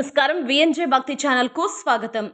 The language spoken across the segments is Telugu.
నమస్కారం. విఎన్జే భక్తి ఛానల్కు స్వాగతం.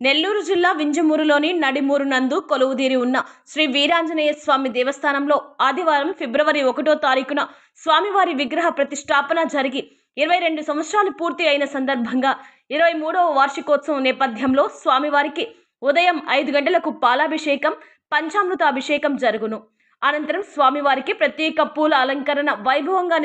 నెల్లూరు జిల్లా వింజమూరులోని నడిమూరు నందు కొలువుదీరి ఉన్న శ్రీ వీరాంజనేయ స్వామి దేవస్థానంలో ఆదివారం ఫిబ్రవరి ఒకటో తారీఖున స్వామివారి విగ్రహ ప్రతిష్టాపన జరిగి ఇరవై రెండు సంవత్సరాలు పూర్తి అయిన సందర్భంగా ఇరవై మూడవ వార్షికోత్సవం నేపథ్యంలో స్వామివారికి ఉదయం ఐదు గంటలకు పాలాభిషేకం పంచామృత అభిషేకం జరుగును. అనంతరం స్వామివారికి ప్రత్యేక పూల అలంకరణ వైభవంగా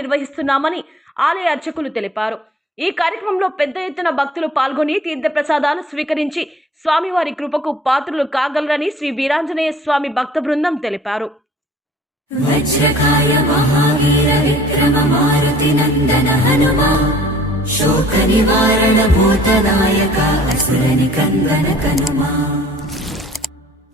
నిర్వహిస్తున్నామని ఆలయ అర్చకులు తెలిపారు. ఈ కార్యక్రమంలో పెద్ద ఎత్తున భక్తులు పాల్గొని తీర్థప్రసాదాలు స్వీకరించి స్వామివారి కృపకు పాత్రులు కాగలరని శ్రీ వీరాంజనేయ స్వామి భక్త బృందం తెలిపారు. వజ్రకాయ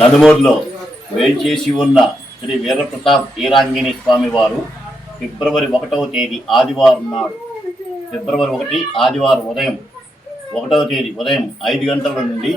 నందమూరులో వేల్చేసి ఉన్న శ్రీ వీరప్రతాప్ వీరాంజనేయ స్వామి వారు ఫిబ్రవరి ఒకటవ తేదీ ఆదివారం నాడు ఫిబ్రవరి ఒకటి ఆదివారం ఉదయం ఒకటవ తేదీ ఉదయం ఐదు గంటల నుండి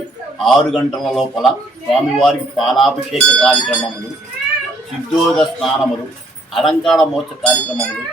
ఆరు గంటల లోపల స్వామివారికి పాలాభిషేక కార్యక్రమములు సిద్ధోద స్నానములు అలంకార మోత్స కార్యక్రమములు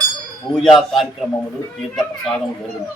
పూజా కార్యక్రమములు తీర్థ ప్రసాదం జరుగును.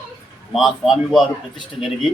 మా స్వామివారు ప్రతిష్ట జరిగి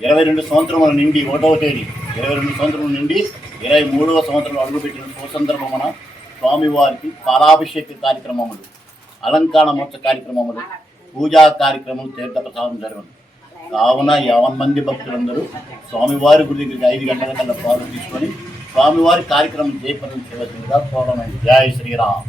ఇరవై రెండు సంవత్సరముల నుండి ఒకటవ తేదీ ఇరవై రెండు సంవత్సరముల నుండి ఇరవై మూడవ సంవత్సరం అడుగుపెట్టిన సుసందర్భమున స్వామివారికి పాలాభిషేక కార్యక్రమములు అలంకార మోక్ష కార్యక్రమములు పూజా కార్యక్రమం తీర్థ ప్రసాదం జరుగును కావున యావన్ మంది భక్తులందరూ స్వామివారి గుడి దగ్గరికి ఐదు గంటల కల్లా పాలు తీసుకొని స్వామివారి కార్యక్రమం జయప్రదం చేయవలసిందిగా కోరమైంది జై శ్రీరామ్.